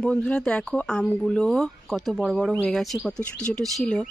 বন্ধুরা দেখো আমগুলো কত বড় বড় হয়ে গেছে, কত ছোট ছোট ছিল।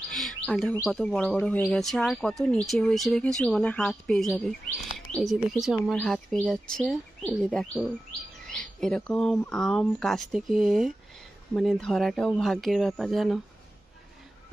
আর দেখো কত বড় বড় হয়ে গেছে, আর কত নিচে হয়েছে দেখেছ? মানে হাত পেয়ে যাবে। এই যে দেখেছ, আমার হাত পেয়ে যাচ্ছে। এই যে দেখো, এরকম আম গাছ থেকে মানে ধরাটাও ভাগ্যের ব্যাপার, জানো?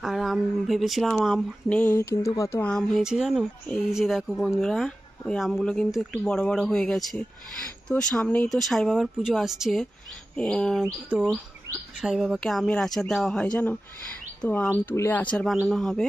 আর আম, ভেবেছিলাম আম নেই, কিন্তু কত আম হয়েছে জানো? এই যে দেখো বন্ধুরা ওই আমগুলো কিন্তু একটু বড় বড় হয়ে গেছে। তো সামনেই তো সাই বাবার পুজো আসছে। তো সাই বাবাকে আমের আচার দেওয়া হয়, জানো? তো আম তুলে আচার বানানো হবে।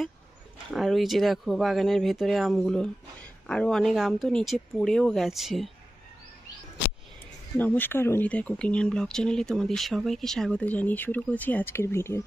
আর ওই যে দেখো বাগানের ভেতরে আমগুলো। আরও অনেক আম তো নিচে পড়েও গেছে। নমস্কার, রঞ্জিতা কুকিং অ্যান্ড ব্লগ চ্যানেলে তোমাদের সবাইকে স্বাগত জানিয়ে শুরু করছি আজকের ভিডিও।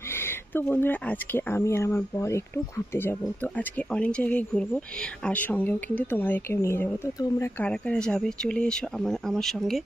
তো বন্ধুরা, আজকে আমি আর আমার বর একটু ঘুরতে যাব। তো আজকে অনেক জায়গায় ঘুরবো আর সঙ্গেও কিন্তু তোমাদেরকেও নিয়ে যাব। তো তোমরা কারা কারা যাবে চলে এসো আমার আমার সঙ্গে।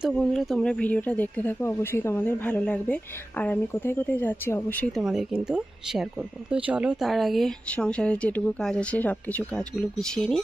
তো বন্ধুরা, তোমরা ভিডিওটা দেখতে থাকো, অবশ্যই তোমাদের ভালো লাগবে। আর আমি কোথায় কোথায় যাচ্ছি অবশ্যই তোমাদের কিন্তু শেয়ার করব। তো চলো, তার আগে সংসারের যেটুকু কাজ আছে সব কিছু কাজগুলো গুছিয়ে নিই।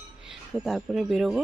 তো তারপরে বেরোবো।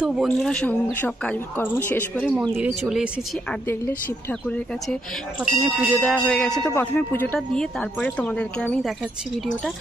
তো বন্ধুরা সব- কাজকর্ম শেষ করে মন্দিরে চলে এসেছি। আর দেখলে শিব ঠাকুরের কাছে প্রথমে পুজো দেওয়া হয়ে গেছে। তো প্রথমে পুজোটা দিয়ে তারপরে তোমাদেরকে আমি দেখাচ্ছি ভিডিওটা।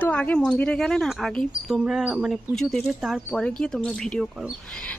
তো আগে মন্দিরে গেলে না আগে তোমরা মানে পুজো দেবে, তারপরে গিয়ে তোমরা ভিডিও করো।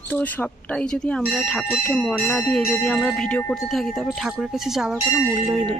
তো সবটাই যদি আমরা ঠাকুরকে মন না দিয়ে যদি আমরা ভিডিও করতে থাকি, তবে ঠাকুরের কাছে যাওয়ার কোনো মূল্যই নেই।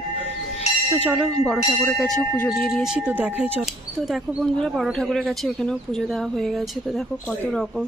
তো চলো, বড় ঠাকুরের কাছেও পুজো দিয়ে দিয়েছি, তো দেখাই চল। তো দেখো বন্ধুরা, বড় ঠাকুরের কাছে ওখানেও পুজো দেওয়া হয়ে গেছে। তো দেখো কত রকম,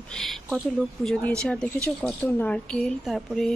কত লোক পুজো দিয়েছে। আর দেখেছ কত নারকেল, তারপরে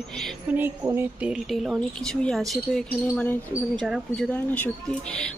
মানে এই কোণের তেল, টেল অনেক কিছুই আছে। তো এখানে মানে মানে যারা পুজো দেয় না, সত্যি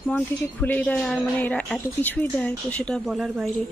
মন থেকে খুলেই দেয়, আর মানে এরা এত কিছুই দেয়, তো সেটা বলার বাইরে।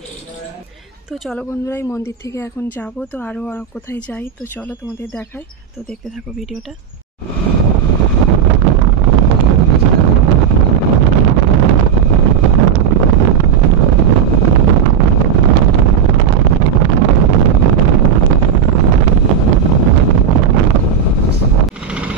তো চলো বন্ধুরা, এই মন্দির থেকে এখন যাব, তো আরও কোথায় যাই, তো চলো তোমাদের দেখাই। তো দেখতে থাকো ভিডিওটা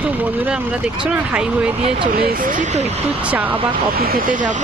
তো বন্ধুরা, আমরা দেখছ না হাইওয়ে দিয়ে চলে এসেছি, তো একটু চা বা কফি খেতে যাব।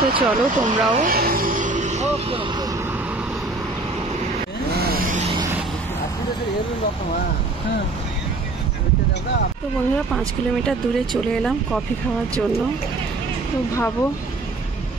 তো চলো, তোমরাও। তো বন্ধুরা, পাঁচ কিলোমিটার দূরে চলে এলাম কফি খাওয়ার জন্য। তো ভাবো,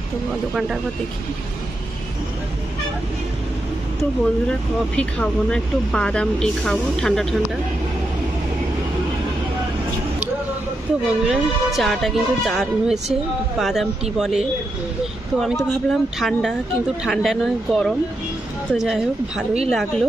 তো দোকানটা একবার দেখি। তো বন্ধুরা কফি খাব না, একটু বাদাম টি খাব, ঠান্ডা ঠান্ডা। তো বন্ধুরা, চাটা কিন্তু দারুণ হয়েছে, বাদাম টি বলে। তো আমি তো ভাবলাম ঠান্ডা, কিন্তু ঠান্ডা নয়, গরম। তো যাই হোক, ভালোই লাগল।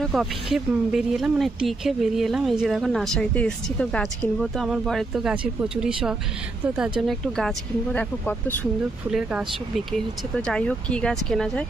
বন্ধুরা কফি খেয়ে বেরিয়ে এলাম মানে টি খেয়ে বেরিয়ে এলাম। এই যে দেখো, নার্সারিতে এসেছি, তো গাছ কিনবো। তো আমার বরের তো গাছের প্রচুরই শখ, তো তার জন্য একটু গাছ কিনবো। দেখো, কত সুন্দর ফুলের গাছ সব বিক্রি হচ্ছে। তো যাই হোক, কী গাছ কেনা যায়?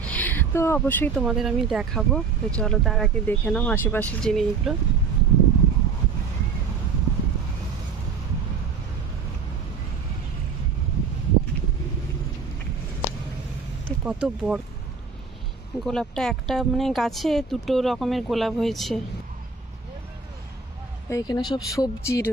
তো অবশ্যই তোমাদের আমি দেখাবো। তো চলো, তার আগে দেখে নাও আশেপাশের জিনিসগুলো। তো কত বড় গোলাপটা একটা মানে গাছে দুটো রকমের গোলাপ হয়েছে। এখানে সব সবজির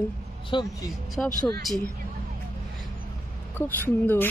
সবজি? সব সবজি। খুব সুন্দর।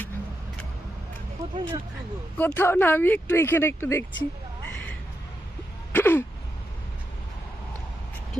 কোথাও না আমি একটু এখানে একটু দেখছি।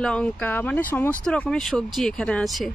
লঙ্কা মানে সমস্ত রকমের সবজি এখানে আছে।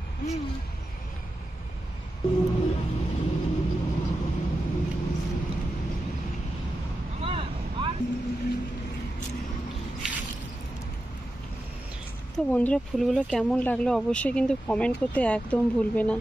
বন্ধুরা, ফুলগুলো কেমন লাগল অবশ্যই কিন্তু কমেন্ট করতে একদম ভুলবে না।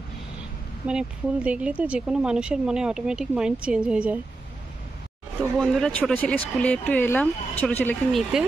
মানে ফুল দেখলে তো যে কোনো মানুষের মনে অটোমেটিক মাইন্ড চেঞ্জ হয়ে যায়। তো বন্ধুরা, ছোট ছেলে স্কুলে একটু এলাম, ছোট ছেলেকে নিতে।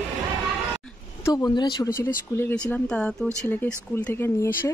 তো বন্ধুরা, ছোট ছেলে স্কুলে গেছিলাম, তারা তো ছেলেকে স্কুল থেকে নিয়ে এসে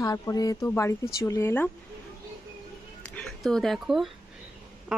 তারপরে তো বাড়িতে চলে এলাম। তো দেখো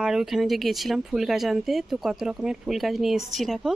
আর ওইখানে যে গেছিলাম ফুল গাছ আনতে, তো কত রকমের ফুল গাছ নিয়ে এসেছি দেখো।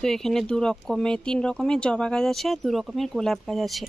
তো এখানে দু রকমের তিন রকমের জবা গাছ আছে আর দু রকমের গোলাপ গাছ আছে।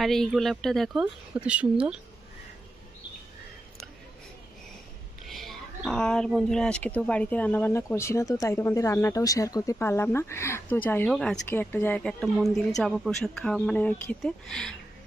আর এই গোলাপটা দেখো, কত সুন্দর। আর বন্ধুরা, আজকে তো বাড়িতে রান্নাবান্না করছি না, তো তাই তোমাদের রান্নাটাও শেয়ার করতে পারলাম না। তো যাই হোক, আজকে একটা জায়গায়, একটা মন্দিরে যাব প্রসাদ খাওয়া মানে খেতে।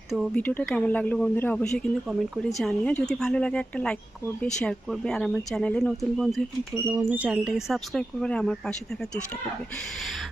তো ভিডিওটা কেমন লাগল বন্ধুরা অবশ্যই কিন্তু কমেন্ট করে জানিও। যদি ভালো লাগে একটা লাইক করবে শেয়ার করবে, আর আমার চ্যানেলে নতুন বন্ধু এবং পুরনো বন্ধু চ্যানেলটাকে সাবস্ক্রাইব করবে আর আমার পাশে থাকার চেষ্টা করবে।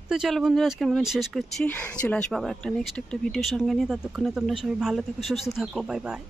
তো চলো বন্ধুরা আজকে মতন শেষ করছি। চলে আসব আবার একটা নেক্সট একটা ভিডিওর সঙ্গে নিয়ে। ততক্ষণে তোমরা সবাই ভালো থাকো, সুস্থ থাকো বাই বাই